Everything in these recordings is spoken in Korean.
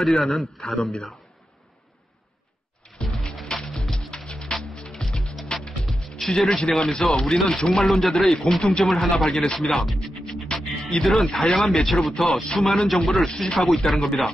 종말이라는 단어입니다. 취재를 진행하면서 우리는 종말론자들의 공통점을 하나 발견했습니다. 이들은 다양한 매체로부터 수많은 정보를 수집하고 있다는 겁니다.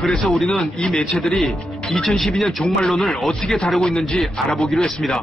그래서 우리는 이 매체들이 2012년 종말론을 어떻게 다루고 있는지 알아보기로 했습니다.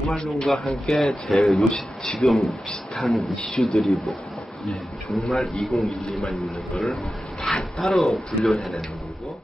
종말론과 함께 제 요시 지금 비슷한 이슈들이 뭐 종말 2012만 있는 거를 다 따로 분류해내는 거고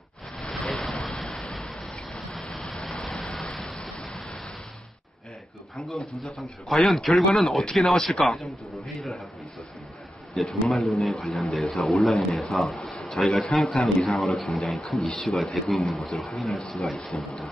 네, 그 방금 분석한 결과 과연 결과는 어떻게 나왔을까? 최종적으로 회의를 하고 있었습니다. 이제 종말론에 관련돼서 온라인에서 저희가 생각하는 이상으로 굉장히 큰 이슈가 되고 있는 것을 확인할 수가 있습니다.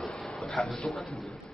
다들 똑같은데요?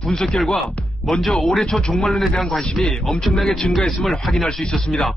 분석 결과 먼저 올해 초 종말론에 대한 관심이 엄청나게 증가했음을 확인할 수 있었습니다.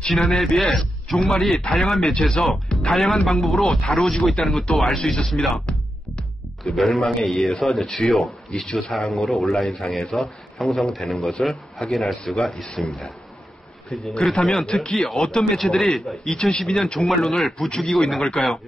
지난해에 비해 종말이 다양한 매체에서 다양한 방법으로 다루어지고 있다는 것도 알 수 있었습니다. 그 멸망에 의해서 주요 이슈 사항으로 온라인상에서 형성되는 것을 확인할 수가 있습니다. 그렇다면 특히 어떤 매체들이 2012년 종말론을 부추기고 있는 걸까요?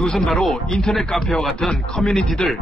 그것은 바로 인터넷 카페와 같은 커뮤니티들.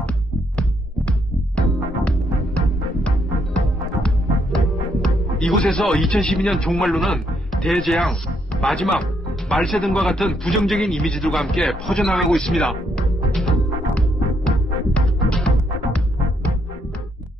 이곳에서 2012년 종말론은 대재앙, 마지막, 말세 등과 같은 부정적인 이미지들과 함께 퍼져나가고 있습니다.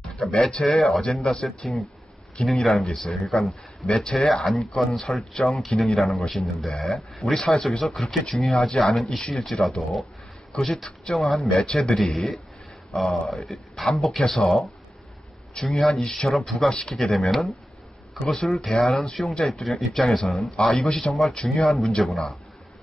그러니까 매체의 어젠다 세팅 기능이라는 게 있어요. 그러니까 매체의 안건 설정 기능이라는 것이 있는데 우리 사회 속에서 그렇게 중요하지 않은 이슈일지라도 그것이 특정한 매체들이 어, 반복해서 중요한 이슈처럼 부각시키게 되면은 그것을 대하는 수용자 입장에서는 아 이것이 정말 중요한 문제구나.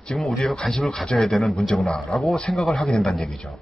지금 우리가 관심을 가져야 되는 문제구나라고 생각을 하게 된다는 얘기죠.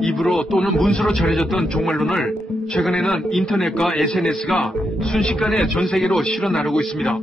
입으로 또는 문서로 전해졌던 종말론을 최근에는 인터넷과 SNS가 순식간에 전 세계로 실어 나르고 있습니다.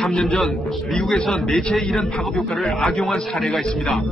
3년 전 미국에선 매체에 이런 파급 효과를 악용한 사례가 있습니다.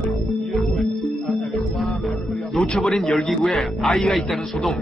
놓쳐버린 열기구에 아이가 있다는 소동.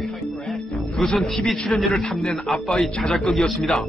그것은 TV 출연료를 탐낸 아빠의 자작극이었습니다.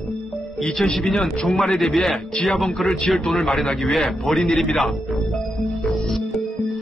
2012년 종말에 대비해 지하 벙커를 지을 돈을 마련하기 위해 벌인 일입니다.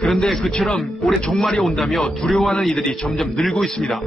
그런데 그처럼 올해 종말이 온다며 두려워하는 이들이 점점 늘고 있습니다.